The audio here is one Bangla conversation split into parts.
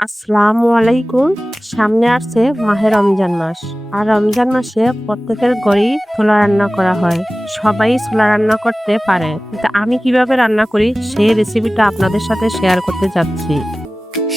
আসসালামু আলাইকুম। সামনে আসছে মাহে রমজান মাস। আর রমজান মাসে প্রত্যেকের ঘরেই ছোলা রান্না করা হয়। সবাই ছোলা রান্না করতে পারে। কিন্তু আমি কীভাবে রান্না করি, সেই রেসিপিটা আপনাদের সাথে শেয়ার করতে যাচ্ছি।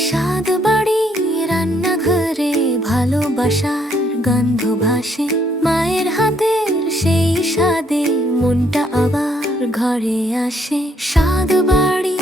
স্বাদ বাড়ি, রান্নাঘরে ভালোবাসার গন্ধ ভাসে। মায়ের হাতের সেই স্বাদে মনটা আবার ঘরে আসে। স্বাদ বাড়ি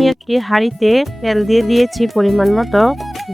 আমি একটি হাঁড়িতে তেল দিয়ে দিয়েছি পরিমাণ মতো।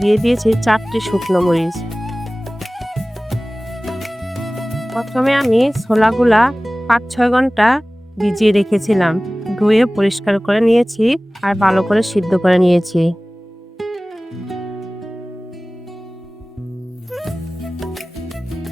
দিয়ে দিয়েছি চারটি শুকনো মরিচ। প্রথমে আমি ছোলাগুলা পাঁচ, ছয় ঘণ্টা ভিজিয়ে রেখেছিলাম। ধুয়ে পরিষ্কার করে নিয়েছি আর ভালো করে সিদ্ধ করে নিয়েছি।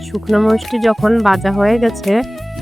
শুকনো মরিচটি যখন ভাজা হয়ে গেছে,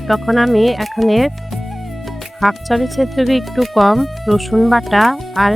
তখন আমি এখানে হাফ চামচের থেকে একটু কম রসুন বাটা আর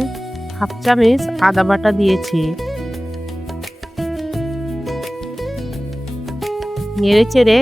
হাফ চামচ আদা বাটা দিয়েছি। নেড়ে চেড়ে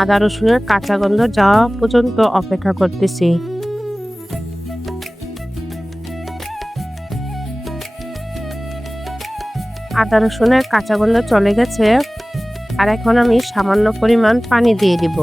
আদা রসুনের কাঁচা গন্ধ যাওয়া পর্যন্ত অপেক্ষা করতেছি। আদা রসুনের কাঁচা গন্ধ চলে গেছে আর এখন আমি সামান্য পরিমাণ পানি দিয়ে দিব।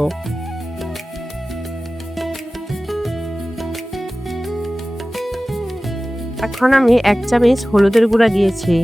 এখন আমি এক চামচ হলুদের গুঁড়া দিয়েছি।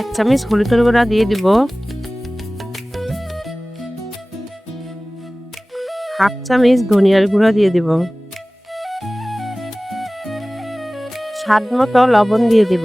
এক চামচ হলুদের গুঁড়া দিয়ে দিব। হাফ চামচ ধনিয়ার গুঁড়া দিয়ে দিব। স্বাদ মতো লবণ দিয়ে দিব।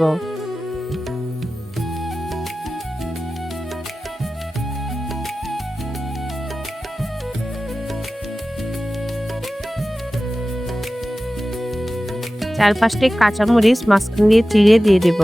চার পাঁচটি কাঁচামরিচ মাঝখান দিয়ে চিড়ে দিয়ে দেব।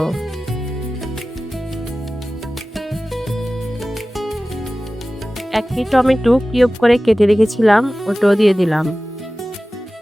একটি টমেটো কিউব করে কেটে রেখেছিলাম, ওটাও দিয়ে দিলাম।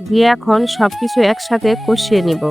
দিয়ে এখন সবকিছু একসাথে কষিয়ে নিব।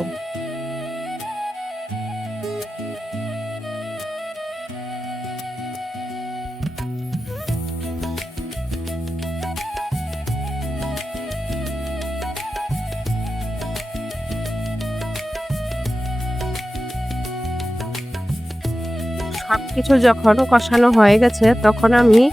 সবকিছু যখন কষানো হয়ে গেছে, তখন আমি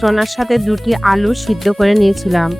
চনার সাথে দুটি আলু সিদ্ধ করে নিয়েছিলাম।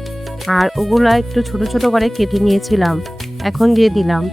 আর ওগুলো একটু ছোট ছোট করে কেটে নিয়েছিলাম। এখন দিয়ে দিলাম।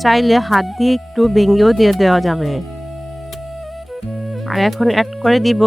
চাইলে হাত দিয়ে একটু ভেঙেও দিয়ে দেওয়া যাবে। আর এখন অ্যাড করে দিব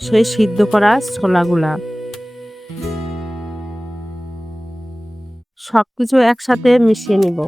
সেই সিদ্ধ করা ছোলাগুলা। সবকিছু একসাথে মিশিয়ে নিব।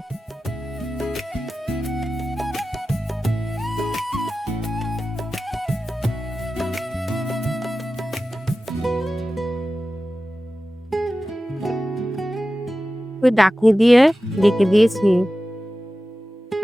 ওই ডাকনি দিয়ে ঢেকে দিয়েছি।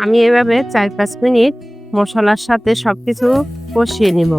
আমি এভাবে চার পাঁচ মিনিট মশলার সাথে সবকিছু কষিয়ে নিব।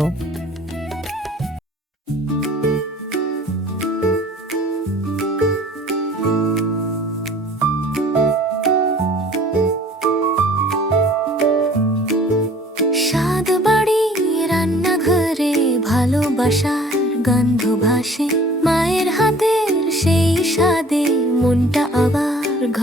ভালোবাসার গন্ধ ভাসে। মায়ের হাতের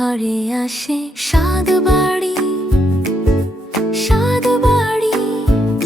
ঘরে আসে স্বাদ বাড়ি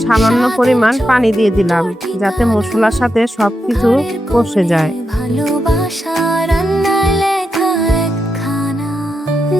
সামান্য পরিমাণ পানি দিয়ে দিলাম যাতে মশলার সাথে সবকিছু কষে যায়। ভালোবাসা রান্নায় লেখা একখানা।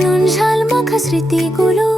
নুন ঝাল মাখা স্মৃতিগুলো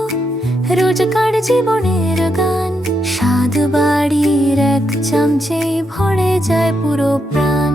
রোজকার জীবনের গান। স্বাদ বাড়ির এক চামচে ভরে যায় পুরো প্রাণ।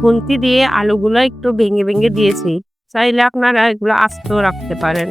খুন্তি দিয়ে আলুগুলো একটু ভেঙে ভেঙে দিয়েছি। চাইলে আপনারা এগুলো আস্ত রাখতে পারেন।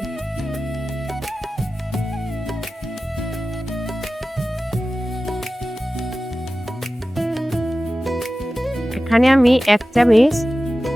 এখানে আমি এক চামচ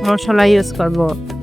মশলা ইউজ করব।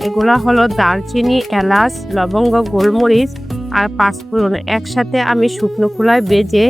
এগুলো হলো দারচিনি, এলাচ, লবঙ্গ, গোলমরিচ আর পাঁচফোড়ন। একসাথে আমি শুকনো খোলায় বেজে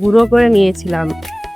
গুঁড়ো করে নিয়েছিলাম।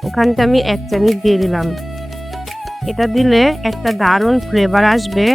ওখানটা আমি এক চামচ দিয়ে দিলাম। এটা দিলে একটা দারুণ ফ্লেভার আসবে।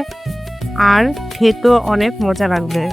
আর খেতেও অনেক মজা লাগবে।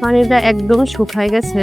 পানিটা একদম শুকায় গেছে।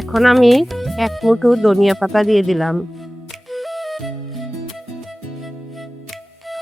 এখন আমি এক মুঠো ধনিয়া পাতা দিয়ে দিলাম।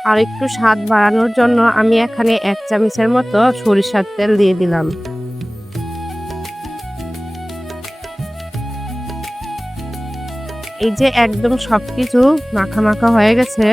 আর একটু স্বাদ বাড়ানোর জন্য আমি এখানে এক চামচের মতো সরিষার তেল দিয়ে দিলাম। এই যে একদম সবকিছু মাখা মাখা হয়ে গেছে।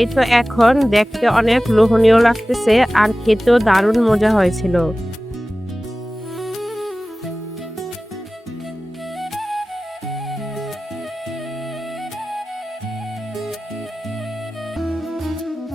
এই তো এখন দেখতে অনেক লোভনীয় লাগতেছে আর খেতেও দারুণ মজা হয়েছিল।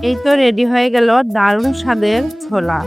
এই তো রেডি হয়ে গেল দারুণ স্বাদের ছোলা।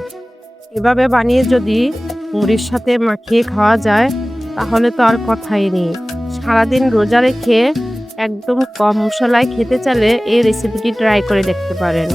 এভাবে বানিয়ে যদি মুড়ির সাথে মাখিয়ে খাওয়া যায়, তাহলে তো আর কথাই নেই। সারাদিন রোজা রেখে একদম কম মশলায় খেতে চাইলে এই রেসিপিটি ট্রাই করে দেখতে পারেন।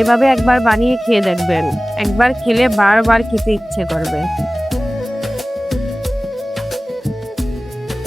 এভাবে একবার বানিয়ে খেয়ে দেখবেন। একবার খেলে বারবার খেতে ইচ্ছে করবে।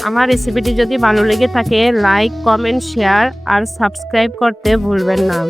আমার রেসিপিটি যদি ভালো লেগে থাকে লাইক কমেন্ট শেয়ার আর সাবস্ক্রাইব করতে ভুলবেন না।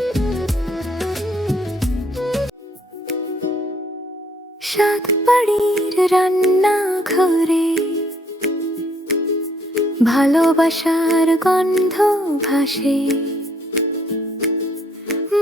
বাড়ির রান্না ঘরে ভালোবাসার গন্ধ ভাসে।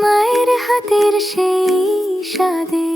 মায়ের হাতের সেই স্বাদে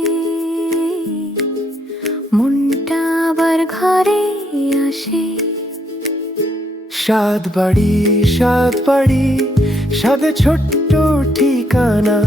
মনটা আবার ঘরে আসে। সাত বাড়ি সাত বাড়ি সাদে ছোট্ট ঠিকানা।